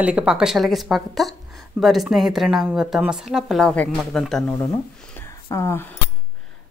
ಅಲ್ಲಿಗೆ ಪಾಕಶಾಲೆಗೆ ಸ್ವಾಗತ. ಬರೀ ಸ್ನೇಹಿತರೆ, ನಾವು ಇವತ್ತು ಮಸಾಲ ಪಲಾವ್ ಹೆಂಗೆ ಮಾಡ್ದಂತ ನೋಡೋಣ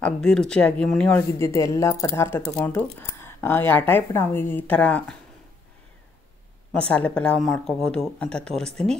ಅಗ್ದಿ ರುಚಿಯಾಗಿ, ಮನೆಯೊಳಗಿದ್ದಿದ್ದ ಎಲ್ಲ ಪದಾರ್ಥ ತೊಗೊಂಡು ಯಾವ ಟೈಪ್ ನಾವು ಈ ಥರ ಮಸಾಲೆ ಪಲಾವ್ ಮಾಡ್ಕೋಬೋದು ಅಂತ ತೋರಿಸ್ತೀನಿ.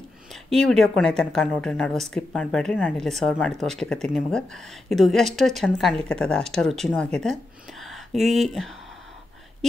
ಈ ವಿಡಿಯೋ ಕೊನೆ ತನಕ ನೋಡ್ರಿ, ನಡುವೆ ಸ್ಕಿಪ್ ಮಾಡಬೇಡ್ರಿ ನಾನು ಇಲ್ಲಿ ಸರ್ವ್ ಮಾಡಿ ತೋರಿಸ್ಲಿಕ್ಕತ್ತೀನಿ ನಿಮ್ಗೆ. ಇದು ಎಷ್ಟು ಚಂದ ಕಾಣ್ಲಿಕ್ಕತ್ತದ ಅಷ್ಟು ರುಚಿನೂ ಆಗಿದೆ. ಈ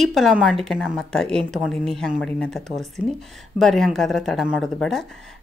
ಈ ಪಲಾವ್ ಮಾಡಲಿಕ್ಕೆ ಮತ್ತು ಏನು ತೊಗೊಂಡಿನಿ ಹೆಂಗೆ ಮಾಡೀನಿ ಅಂತ ತೋರಿಸ್ತೀನಿ. ಬರ್ರಿ, ಹಂಗಾದ್ರೆ ತಡ ಮಾಡೋದು ಬೇಡ.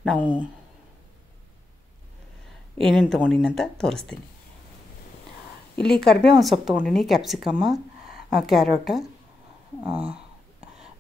ನಾವು ಏನೇನು ತೊಗೊಂಡಿನಿ ಅಂತ ತೋರಿಸ್ತೀನಿ. ಇಲ್ಲಿ ಕರಿಬೇವು ಸೊಪ್ಪು ತೊಗೊಂಡಿನಿ ಕ್ಯಾಪ್ಸಿಕಮ್ಮ ಕ್ಯಾರೋಟ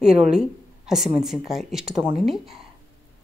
ಈರುಳ್ಳಿ, ಹಸಿಮೆಣಸಿನ್ಕಾಯಿ, ಇಷ್ಟು ತೊಗೊಂಡಿನಿ.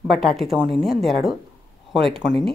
ಬಟಾಟಿ ತೊಗೊಂಡಿನಿ ಒಂದೆರಡು ಹೋಳಿಟ್ಕೊಂಡಿನಿ.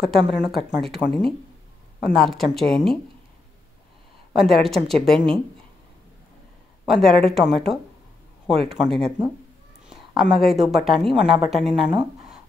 ಕೊತ್ತಂಬರಿನೂ ಕಟ್ ಮಾಡಿ ಇಟ್ಕೊಂಡಿನಿ ಒಂದು ನಾಲ್ಕು ಚಮಚ ಎಣ್ಣೆ ಒಂದೆರಡು ಚಮಚ ಬೆಣ್ಣೆ ಒಂದೆರಡು ಟೊಮೆಟೊ ಹೋಳಿಟ್ಕೊಂಡಿನಿ ಅದನ್ನು ಆಮ್ಯಾಗ ಇದು ಬಟಾಣಿ, ಒಣ ಬಟಾಣಿ ನಾನು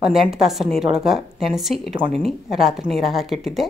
ಒಂದು ಎಂಟು ತಾಸು ನೀರೊಳಗೆ ನೆನೆಸಿ ಇಟ್ಕೊಂಡಿನಿ. ರಾತ್ರಿ ನೀರಾಗ ಹಾಕಿಟ್ಟಿದ್ದೆ.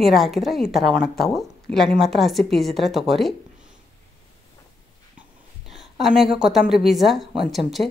ನೀರು ಹಾಕಿದ್ರೆ ಈ ಥರ ಒಣಗ್ತಾವು. ಇಲ್ಲ ನಿಮ್ಮ ಹತ್ರ ಹಸಿ ಪೀಸ್ ಇದ್ರೆ ತೊಗೋರಿ. ಆಮ್ಯಾಗ ಕೊತ್ತಂಬರಿ ಬೀಜ ಒಂದು ಚಮಚೆ,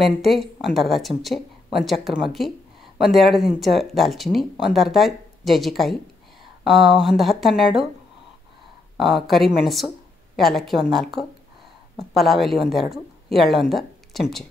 ಮೆಂತೆ ಒಂದು ಅರ್ಧ ಚಮಚೆ, ಒಂದು ಚಕ್ರ ಮಗ್ಗಿ ಒಂದೆರಡು ಇಂಚ ದಾಲ್ಚಿನ್ನಿ, ಒಂದು ಅರ್ಧ ಜಜ್ಜಿಕಾಯಿ ಒಂದು ಹತ್ತು ಹನ್ನೆರಡು ಕರಿಮೆಣಸು ಏಲಕ್ಕಿ ಒಂದು ನಾಲ್ಕು ಮತ್ತು ಪಲಾವ್ ಎಲೆ ಒಂದೆರಡು, ಎಳ್ಳು ಒಂದು ಚಮಚೆ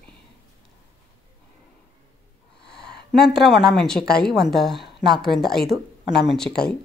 ನಂತರ ಒಣ ಮೆಣ್ಸಿನ್ಕಾಯಿ ಒಂದು ನಾಲ್ಕರಿಂದ ಐದು ಒಣ ಮೆಣ್ಸಿನ್ಕಾಯಿ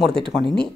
ಮುರಿದಿಟ್ಕೊಂಡಿನಿ.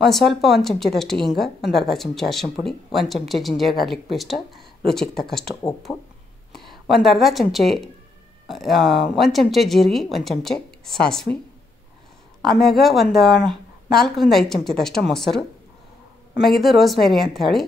ಒಂದು ಸ್ವಲ್ಪ ಒಂದು ಚಮಚದಷ್ಟು ಹಿಂಗೆ, ಒಂದು ಅರ್ಧ ಚಮಚ ಅರ್ಶಿಣ ಪುಡಿ, ಒಂದು ಚಮಚ ಜಿಂಜರ್ ಗಾರ್ಲಿಕ್ ಪೇಸ್ಟ್, ರುಚಿಗೆ ತಕ್ಕಷ್ಟು ಉಪ್ಪು, ಒಂದು ಅರ್ಧ ಚಮಚೆ ಒಂದು ಚಮಚೆ ಜೀರಿಗೆ, ಒಂದು ಚಮಚೆ ಸಾಸಿವೆ, ಆಮ್ಯಾಗ ಒಂದು ನಾಲ್ಕರಿಂದ ಐದು ಚಮಚದಷ್ಟು ಮೊಸರು, ಆಮ್ಯಾಗ ಇದು ರೋಸ್ಮೇರಿ ಅಂಥೇಳಿ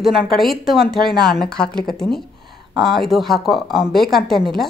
ಇದು ನನ್ನ ಕಡೆ ಇತ್ತು ಅಂಥೇಳಿ ನಾನು ಅನ್ನಕ್ಕೆ ಹಾಕ್ಲಿಕ್ಕತ್ತೀನಿ ಇದು ಹಾಕೋ ಬೇಕಂತೇನಿಲ್ಲ.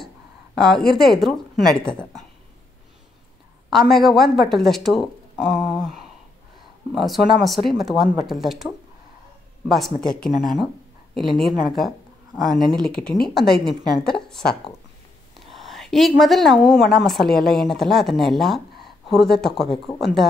ಇರದೇ ಇದ್ದರೂ ನಡೀತದೆ. ಆಮ್ಯಾಗ ಒಂದು ಬಟ್ಟಲ್ದಷ್ಟು ಸೋನಾ ಮಸೂರಿ ಮತ್ತು ಒಂದು ಬಟ್ಟಲ್ದಷ್ಟು ಬಾಸ್ಮತಿ ಅಕ್ಕಿನ ನಾನು. ಇಲ್ಲಿ ನೀರಿನೊಳಗೆ ನೆನಿಲಿಕ್ಕಿಟ್ಟೀನಿ ಒಂದು ಐದು ನಿಮಿಷ ನಂತರ ಸಾಕು. ಈಗ ಮೊದಲು ನಾವು ಒಣ ಮಸಾಲೆ ಎಲ್ಲ ಏನದಲ್ಲ ಅದನ್ನೆಲ್ಲ ಹುರಿದ ತಕ್ಕೋಬೇಕು. ಒಂದು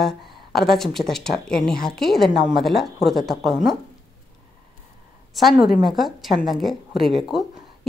ಅರ್ಧ ಚಮಚದಷ್ಟು ಎಣ್ಣೆ ಹಾಕಿ ಇದನ್ನು ನಾವು ಮೊದಲ ಹುರಿದ ತಕ್ಕೊಳ್ಳೋನು ಸಣ್ಣ ಉರಿ ಮ್ಯಾಗ ಚೆಂದಂಗೆ ಹುರಿಬೇಕು.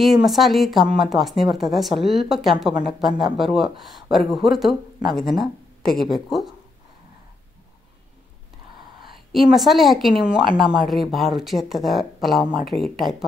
ಈ ಮಸಾಲೆ ಕಮ್ಮ ಅಂತ ವಾಸನೆ ಬರ್ತದೆ. ಸ್ವಲ್ಪ ಕೆಂಪು ಬಣ್ಣಕ್ಕೆ ಬಂದ ಬರುವವರೆಗೂ ಹುರಿದು ನಾವು ಇದನ್ನು ತೆಗಿಬೇಕು. ಈ ಮಸಾಲೆ ಹಾಕಿ ನೀವು ಅನ್ನ ಮಾಡಿರಿ ಭಾಳ ರುಚಿ ಹತ್ತದ ಪಲಾವ್ ಮಾಡಿರಿ, ಈ ಟೈಪ್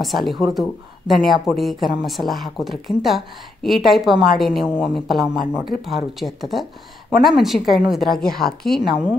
ಮಸಾಲೆ ಹುರಿದು ಧನಿಯಾ ಪುಡಿ, ಗರಂ ಮಸಾಲ ಹಾಕೋದ್ರಕ್ಕಿಂತ ಈ ಟೈಪ್ ಮಾಡಿ ನೀವು ಒಮ್ಮೆ ಪಲಾವ್ ಮಾಡಿ ನೋಡಿರಿ ಭಾಳ ರುಚಿ ಹತ್ತದ ಒಣ ಮೆಣಸಿನ್ಕಾಯಿನೂ ಇದ್ರಾಗೆ ಹಾಕಿ ನಾವು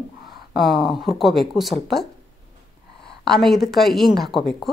ಹುರ್ಕೋಬೇಕು ಸ್ವಲ್ಪ. ಆಮೇಲೆ ಇದಕ್ಕೆ ಹಿಂಗೆ ಹಾಕೋಬೇಕು.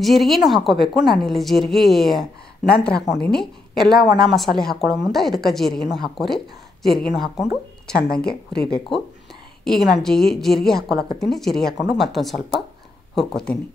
ಜೀರಿಗೆನೂ ಹಾಕೋಬೇಕು. ನಾನಿಲ್ಲಿ ಜೀರಿಗೆ ನಂತರ ಹಾಕ್ಕೊಂಡಿನಿ ಎಲ್ಲ ಒಣ ಮಸಾಲೆ ಹಾಕ್ಕೊಳ್ಳೋ ಮುಂದೆ ಇದಕ್ಕೆ ಜೀರಿಗೆನೂ ಹಾಕೋರಿ. ಜೀರಿಗೆನೂ ಹಾಕ್ಕೊಂಡು ಚೆಂದಂಗೆ ಹುರಿಬೇಕು. ಈಗ ನಾನು ಜೀ, ಜೀರಿಗೆ ಹಾಕ್ಕೊಳಕತ್ತೀನಿ ಜೀರಿಗೆ ಹಾಕ್ಕೊಂಡು ಮತ್ತೊಂದು ಸ್ವಲ್ಪ ಹುರ್ಕೋತೀನಿ.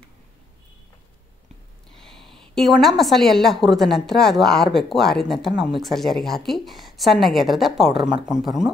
ಈಗ ಒಣ ಮಸಾಲೆ ಎಲ್ಲ ಹುರಿದ ನಂತರ ಅದು ಆರಬೇಕು. ಆರಿದ ನಂತರ ನಾವು ಮಿಕ್ಸರ್ ಜಾರಿಗೆ ಹಾಕಿ ಸಣ್ಣಗೆ ಅದರದ ಪೌಡ್ರ್ ಮಾಡ್ಕೊಂಡು ಬರೋಣ.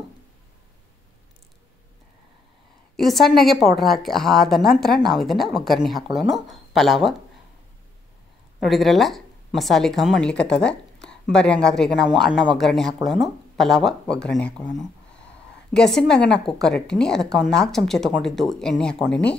ಇದು ಸಣ್ಣಗೆ ಪೌಡ್ರ್ ಹಾಕಿ ಆದ ನಂತರ ನಾವು ಇದನ್ನು ಒಗ್ಗರಣೆ ಹಾಕೊಳ್ಳೋಣ. ಪಲಾವ್. ನೋಡಿದ್ರಲ್ಲ, ಮಸಾಲೆ ಘಮ್ ಅಣ್ಲಿಕ್ಕತ್ತದ ಬರೀ ಹಂಗಾದ್ರೆ ಈಗ ನಾವು ಅನ್ನ ಒಗ್ಗರಣೆ ಹಾಕೊಳ್ಳೋಣ. ಪಲಾವ ಒಗ್ಗರಣೆ ಹಾಕೊಳ್ಳೋಣ. ಗ್ಯಾಸಿನ ಮ್ಯಾಗ ನಾ ಕುಕ್ಕರ್ ಇಟ್ಟೀನಿ. ಅದಕ್ಕೆ ಒಂದು ನಾಲ್ಕು ಚಮಚೆ ತೊಗೊಂಡಿದ್ದು ಎಣ್ಣೆ ಹಾಕ್ಕೊಂಡಿನಿ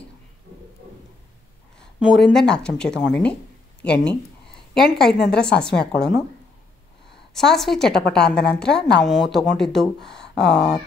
ಮೂರಿಂದ ನಾಲ್ಕು ಚಮಚೆ ತೊಗೊಂಡಿನಿ ಎಣ್ಣೆ. ಎಣ್ಣೆ ಕಾಯ್ದ ನಂತರ ಸಾಸಿವೆ ಹಾಕ್ಕೊಳ್ಳೋನು ಸಾಸಿವೆ ಚಟಪಟ ಅಂದ ನಂತರ ನಾವು ತೊಗೊಂಡಿದ್ದು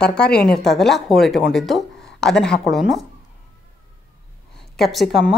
ತರಕಾರಿ ಏನಿರ್ತದಲ್ಲ ಹೋಳು ಇಟ್ಕೊಂಡಿದ್ದು ಅದನ್ನು ಹಾಕ್ಕೊಳ್ಳೋನು capsicum,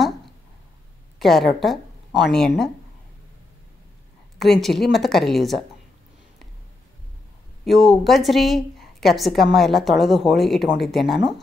carrot, onion, green chilli ಮತ್ತು ಕರಿ ಲೀವ್ಸ. ಇವು ಗಜ್ರಿ ಕ್ಯಾಪ್ಸಿಕಮ್ಮ ಎಲ್ಲ ತೊಳೆದು ಹೋಳಿ ಇಟ್ಕೊಂಡಿದ್ದೆ ನಾನು.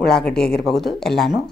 ಉಳ್ಳಾಗಡ್ಡಿ ಆಗಿರ್ಬೋದು ಎಲ್ಲನೂ.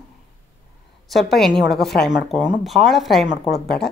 ಸ್ವಲ್ಪ ಎಣ್ಣೆ ಒಳಗೆ ಫ್ರೈ ಮಾಡ್ಕೊಳ್ಳೋಣ ಭಾಳ ಫ್ರೈ ಮಾಡ್ಕೊಳ್ಳೋದು ಬೇಡ.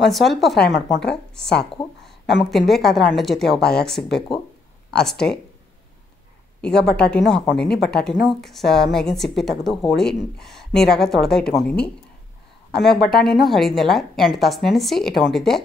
ಒಂದು ಸ್ವಲ್ಪ ಫ್ರೈ ಮಾಡ್ಕೊಂಡ್ರೆ ಸಾಕು. ನಮಗೆ ತಿನ್ನಬೇಕಾದ್ರೆ ಅಣ್ಣದ ಜೊತೆ ಅವು ಬಾಯಾಗಿ ಸಿಗಬೇಕು. ಅಷ್ಟೇ. ಈಗ ಬಟಾಟಿನೂ ಹಾಕ್ಕೊಂಡಿನಿ ಬಟಾಟಿನೂ ಸ, ಮ್ಯಾಗಿನ ಸಿಪ್ಪಿ ತೆಗೆದು ಹೋಳಿ ನೀರಾಗ ತೊಳೆದ ಇಟ್ಕೊಂಡಿನಿ. ಆಮ್ಯಾಗ ಬಟಾಣಿನೂ ಹಳಿದ್ನೆಲ್ಲ ಎಂಟು ತಾಸು ನೆನೆಸಿ ಇಟ್ಕೊಂಡಿದ್ದೆ.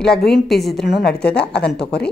ಇಲ್ಲ ಗ್ರೀನ್ ಪೀಸ್ ಇದ್ರೂ ನಡೀತದ ಅದನ್ನು ತೊಗೊರಿ.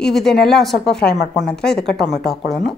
ಇದನ್ನೆಲ್ಲ ಸ್ವಲ್ಪ ಫ್ರೈ ಮಾಡ್ಕೊಂಡ ನಂತರ ಇದಕ್ಕೆ ಟೊಮೆಟೊ ಹಾಕ್ಕೊಳ್ಳೋನು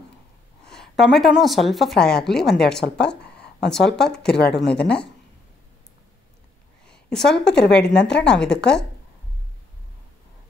ಟೊಮೆಟೊನೂ ಸ್ವಲ್ಪ ಫ್ರೈ ಆಗಲಿ, ಒಂದೆರಡು ಸ್ವಲ್ಪ. ಒಂದು ಸ್ವಲ್ಪ ತಿರುವಾಡೋನು ಇದನ್ನು. ಈಗ ಸ್ವಲ್ಪ ತಿರುವಾಡಿದ ನಂತರ ನಾವು ಇದಕ್ಕೆ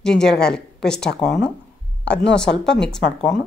ಜಿಂಜರ್ ಗಾರ್ಲಿಕ್ ಪೇಸ್ಟ್ ಹಾಕೋಣ. ಅದನ್ನೂ ಸ್ವಲ್ಪ ಮಿಕ್ಸ್ ಮಾಡ್ಕೊಂಡು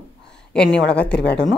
ಎಣ್ಣೆ ಒಳಗೆ ತಿರುಗಾಡೋನು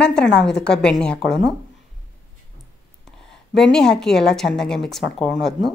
ನಂತರ ನಾವು ಇದಕ್ಕೆ ಬೆಣ್ಣೆ ಹಾಕೊಳ್ಳೋನು. ಬೆಣ್ಣೆ ಹಾಕಿ ಎಲ್ಲ ಚೆಂದಾಗೆ ಮಿಕ್ಸ್ ಮಾಡ್ಕೊಳ್ಳೋಣ ಅದನ್ನು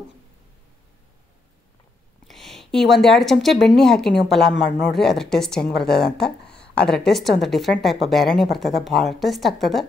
ಈ ಒಂದೆರಡು ಚಮಚೆ ಬೆಣ್ಣೆ ಹಾಕಿ ನೀವು ಪಲಾವ್ ಮಾಡಿ ನೋಡಿರಿ, ಅದ್ರ ಟೇಸ್ಟ್ ಹೆಂಗೆ ಬರ್ತದೆ ಅಂತ. ಅದರ ಟೇಸ್ಟ್ ಒಂದು ಡಿಫ್ರೆಂಟ್ ಟೈಪ್ ಬೇರೆನೇ ಬರ್ತದೆ, ಭಾಳ ಟೇಸ್ಟ್ ಆಗ್ತದೆ.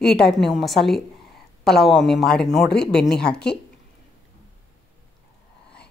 ಈ ಟೈಪ್ ನೀವು ಮಸಾಲೆ ಪಲಾವ್ ಒಮ್ಮೆ ಮಾಡಿ ನೋಡಿರಿ, ಬೆಣ್ಣೆ ಹಾಕಿ.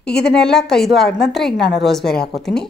ಈಗ ಇದನ್ನೆಲ್ಲ ಕೈದು ಆದ ನಂತರ ಈಗ ನಾನು ರೋಸ್ ಬೇರೆ ಹಾಕೋತೀನಿ.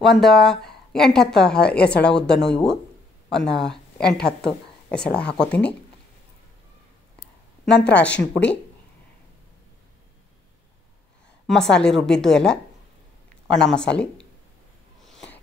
ಒಂದು ಎಂಟು ಹತ್ತು ಎಸಳ ಉದ್ದನು ಇವು. ಒಂದು ಎಂಟು ಹತ್ತು ಎಸಳ ಹಾಕೋತೀನಿ. ನಂತರ ಅರ್ಶಿಣ ಪುಡಿ. ಮಸಾಲೆ ರುಬ್ಬಿದ್ದು ಎಲ್ಲ. ಒಣ ಮಸಾಲೆ.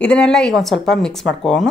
ಇದನ್ನೆಲ್ಲ ಈಗ ಒಂದು ಸ್ವಲ್ಪ ಮಿಕ್ಸ್ ಮಾಡ್ಕೊಳ್ಳೋಣ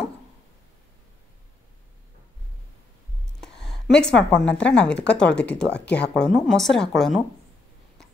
ಮಿಕ್ಸ್ ಮಾಡ್ಕೊಂಡ ನಂತರ ನಾವು ಇದಕ್ಕೆ ತೊಳೆದಿಟ್ಟಿದ್ದು ಅಕ್ಕಿ ಹಾಕೊಳ್ಳೋನು ಮೊಸರು ಹಾಕೊಳ್ಳೋನು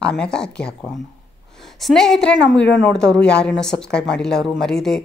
ಆಮ್ಯಾಗ ಅಕ್ಕಿ ಹಾಕೊಳ್ಳೋನು ಸ್ನೇಹಿತರೆ ನಮ್ಮ ವಿಡಿಯೋ ನೋಡಿದವರು ಯಾರೇನೋ ಸಬ್ಸ್ಕ್ರೈಬ್ ಮಾಡಿಲ್ಲ, ಅವರು ಮರೀದೆ.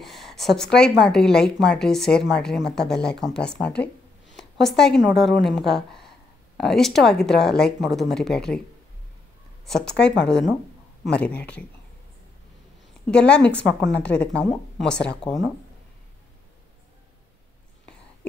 ಸಬ್ಸ್ಕ್ರೈಬ್ ಮಾಡಿರಿ ಲೈಕ್ ಮಾಡಿರಿ ಶೇರ್ ಮಾಡಿರಿ, ಮತ್ತು ಬೆಲ್ ಐಕಾನ್ ಪ್ರೆಸ್ ಮಾಡಿರಿ. ಹೊಸದಾಗಿ ನೋಡೋರು ನಿಮ್ಗೆ ಇಷ್ಟವಾಗಿದ್ರೆ ಲೈಕ್ ಮಾಡೋದು ಮರಿಬೇಡ್ರಿ ಸಬ್ಸ್ಕ್ರೈಬ್ ಮಾಡೋದನ್ನು ಮರಿಬೇಡ್ರಿ ಇದೆಲ್ಲ ಮಿಕ್ಸ್ ಮಾಡ್ಕೊಂಡ ನಂತರ ಇದಕ್ಕೆ ನಾವು ಮೊಸರು ಹಾಕೋಣ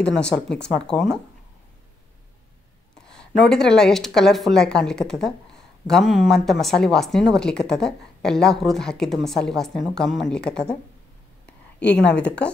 ಇದನ್ನು ಸ್ವಲ್ಪ ಮಿಕ್ಸ್ ಮಾಡ್ಕೋಣ ನೋಡಿದ್ರಲ್ಲ, ಎಷ್ಟು ಕಲರ್ಫುಲ್ಲಾಗಿ ಕಾಣ್ಲಿಕ್ಕತ್ತದ ಗಮ್ ಅಂತ ಮಸಾಲೆ ವಾಸನೆನೂ ಬರ್ಲಿಕ್ಕತ್ತದ ಎಲ್ಲ ಹುರಿದು ಹಾಕಿದ್ದು ಮಸಾಲೆ ವಾಸನೆನೂ ಗಮ್ ಮಾಡ್ಲಿಕ್ಕತ್ತದ ಈಗ ನಾವು ಇದಕ್ಕೆ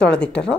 ತೊಳೆದಿಟ್ಟರು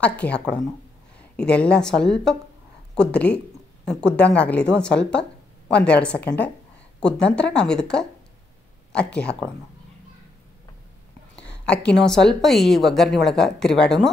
ಅಕ್ಕಿ ಹಾಕೊಳ್ಳೋಣ ಇದೆಲ್ಲ ಸ್ವಲ್ಪ ಕುದ್ದಲಿ ಕುದ್ದಂಗೆ ಆಗಲಿ, ಇದು ಒಂದು ಸ್ವಲ್ಪ ಒಂದೆರಡು ಸೆಕೆಂಡ ಕುದ್ದ ನಂತರ ನಾವು ಇದಕ್ಕೆ ಅಕ್ಕಿ ಹಾಕೊಳ್ಳೋಣ ಅಕ್ಕಿನೂ ಸ್ವಲ್ಪ ಈ ಒಗ್ಗರಣೆ ಒಳಗೆ ತಿರುವಾಡೋನು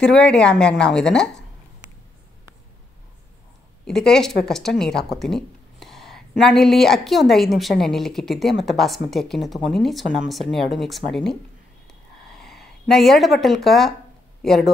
ತಿರುವಾಡಿ ಆಮ್ಯಾಗ ನಾವು ಇದನ್ನು ಇದಕ್ಕೆ ಎಷ್ಟು ಬೇಕಷ್ಟು ನೀರು ಹಾಕೋತೀನಿ. ನಾನಿಲ್ಲಿ ಅಕ್ಕಿ ಒಂದು ಐದು ನಿಮಿಷ ನೆನೆಲಿಕ್ಕೆ ಇಟ್ಟಿದ್ದೆ, ಮತ್ತು ಬಾಸ್ಮತಿ ಅಕ್ಕಿನೂ ತೊಗೊಂಡಿನಿ. ಸೋನಾ ಮೊಸರನ್ನ ಎರಡು ಮಿಕ್ಸ್ ಮಾಡೀನಿ. ನಾ ಎರಡು ಬಟ್ಟಲ್ಗೆ ಎರಡು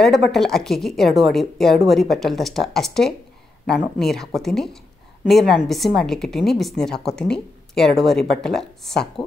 ಎರಡು ಬಟ್ಟಲ್ ಅಕ್ಕಿಗೆ ಎರಡು ಅಡಿ, ಎರಡೂವರೆ ಬಟ್ಟಲ್ದಷ್ಟು ಅಷ್ಟೇ ನಾನು ನೀರು ಹಾಕೋತೀನಿ. ನೀರು ನಾನು ಬಿಸಿ ಮಾಡಲಿಕ್ಕೆ ಇಟ್ಟೀನಿ ಬಿಸಿನೀರು ಹಾಕೋತೀನಿ. ಎರಡೂವರೆ ಬಟ್ಟಲ ಸಾಕು.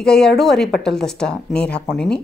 ಈಗ ಎರಡೂವರೆ ಬಟ್ಟಲ್ದಷ್ಟು ನೀರು ಹಾಕ್ಕೊಂಡಿನಿ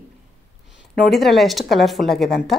ನೋಡಿದ್ರಲ್ಲ ಎಷ್ಟು ಕಲರ್ಫುಲ್ ಆಗಿದೆ ಅಂತ?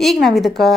ಈಗ ನಾವು ಇದಕ್ಕೆ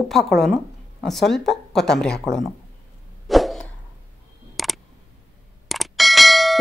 ಉಪ್ಪು ಹಾಕೊಳ್ಳೋನು, ಸ್ವಲ್ಪ ಕೊತ್ತಂಬರಿ ಹಾಕೊಳ್ಳೋನು.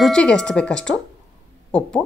ರುಚಿಗೆ ಎಷ್ಟು ಬೇಕಷ್ಟು ಉಪ್ಪು.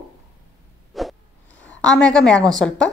ಆಮ್ಯಾಗ ಮ್ಯಾಗ ಒಂದು ಸ್ವಲ್ಪ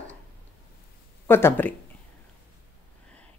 ಕೊತ್ತಂಬರಿ.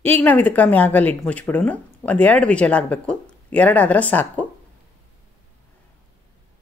ಈಗ ನಾವು ಇದಕ್ಕೆ ಮ್ಯಾಗ ಲಿಡ್ ಮುಚ್ಚಿಬಿಡೋನು ಒಂದು ಎರಡು ವಿಜಲ್ ಆಗಬೇಕು ಎರಡಾದ್ರೆ ಸಾಕು.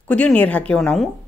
ಕುದಿಯೋ ನೀರು ಹಾಕ್ಯವು ನಾವು.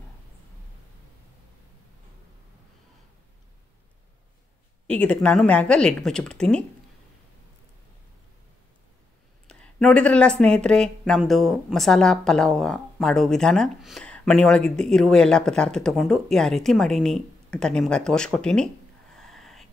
ಈಗ ಇದಕ್ಕೆ ನಾನು ಮ್ಯಾಗ ಲಿಡ್ ಮುಚ್ಚಿಬಿಡ್ತೀನಿ. ನೋಡಿದ್ರಲ್ಲ ಸ್ನೇಹಿತರೆ ನಮ್ಮದು ಮಸಾಲ ಪಲಾವ್ ಮಾಡೋ ವಿಧಾನ. ಮನೆಯೊಳಗಿದ್ದು ಇರುವ ಎಲ್ಲ ಪದಾರ್ಥ ತೊಗೊಂಡು ಯಾವ ರೀತಿ ಮಾಡೀನಿ ಅಂತ ನಿಮ್ಗೆ ತೋರಿಸ್ಕೊಟ್ಟೀನಿ.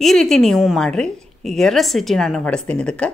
ಈ ರೀತಿ ನೀವು ಮಾಡಿರಿ. ಈಗ ಎರಡು ಸಿಟಿ ನಾನು ಹೊಡೆಸ್ತೀನಿ ಇದಕ್ಕೆ.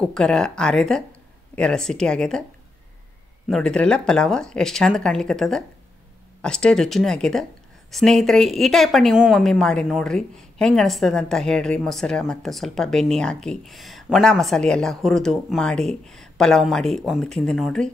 ಕುಕ್ಕರ ಆರ್ಯದ ಎರಡು ಸಿಟಿ ಆಗ್ಯದ. ನೋಡಿದ್ರಲ್ಲ ಪಲಾವ ಎಷ್ಟು ಚಂದ ಕಾಣ್ಲಿಕ್ಕತ್ತದ ಅಷ್ಟೇ ರುಚಿನೂ ಆಗ್ಯದ. ಸ್ನೇಹಿತರೆ, ಈ ಟೈಪ ನೀವು ಒಮ್ಮೆ ಮಾಡಿ ನೋಡಿರಿ. ಹೆಂಗೆ ಅಂತ ಹೇಳ್ರಿ ಮೊಸರು ಮತ್ತು ಸ್ವಲ್ಪ ಬೆಣ್ಣೆ ಹಾಕಿ, ಒಣ ಮಸಾಲೆ ಎಲ್ಲ ಹುರಿದು ಮಾಡಿ, ಪಲಾವ್ ಮಾಡಿ ಒಮ್ಮೆ ತಿಂದು ನೋಡಿರಿ.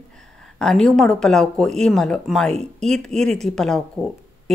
ನೀವು ಮಾಡೋ ಪಲಾವ್ಕ್ಕೂ ಈ ಮಲ, ಮಾ, ಈ ಈ ರೀತಿ ಪಲಾವ್ಕ್ಕೂ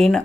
ಏನು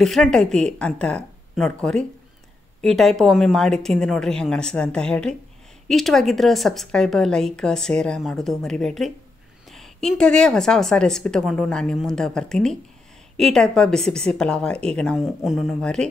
ಡಿಫ್ರೆಂಟ್ ಐತಿ ಅಂತ ನೋಡ್ಕೋರಿ. ಈ ಟೈಪ್ ಒಮ್ಮೆ ಮಾಡಿ ತಿಂದು ನೋಡ್ರಿ ಹೆಂಗೆ ಅನಿಸ್ತದೆ ಅಂತ ಹೇಳ್ರಿ. ಇಷ್ಟವಾಗಿದ್ರೆ ಸಬ್ಸ್ಕ್ರೈಬ್ ಲೈಕ್ ಶೇರ್ ಮಾಡೋದು ಮರಿಬೇಡ್ರಿ. ಇಂಥದೇ ಹೊಸ ಹೊಸ ರೆಸಿಪಿ ತೊಗೊಂಡು ನಾನು ನಿಮ್ಮ ಮುಂದೆ ಬರ್ತೀನಿ. ಈ ಟೈಪ ಬಿಸಿ ಬಿಸಿ ಪಲಾವ ಈಗ ನಾವು ಉಣ್ಣು ಬರ್ರಿ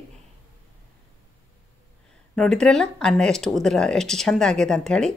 ನೋಡಿದ್ರಲ್ಲ, ಅನ್ನ ಎಷ್ಟು ಉದುರ, ಎಷ್ಟು ಚಂದ ಆಗ್ಯದ ಅಂಥೇಳಿ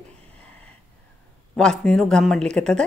ವಾಸನೆಯೂ ಘಮ್ ಮಾಡ್ಲಿಕ್ಕತ್ತದ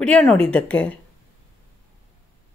ವಿಡಿಯೋ ನೋಡಿದ್ದಕ್ಕೆ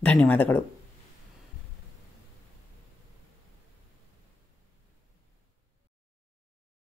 ಧನ್ಯವಾದಗಳು.